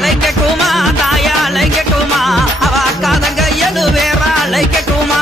அழைக்கட்டுமா தாயா அழைக்கட்டுமா? அவ அக்காதங்க எது வேற அழைக்கட்டுமா?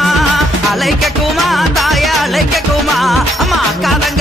அழைக்கட்டுமா தாயா அழைக்கட்டுமா? அம்மா அக்காதங்க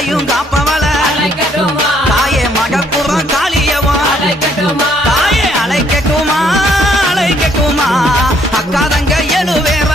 எல்லையும் காப்பவள. தாயே மடப்புறம் காளியவன் தாயே அழைக்கட்டுமா அழைக்கட்டுமா அக்காதங்க எழுவேற.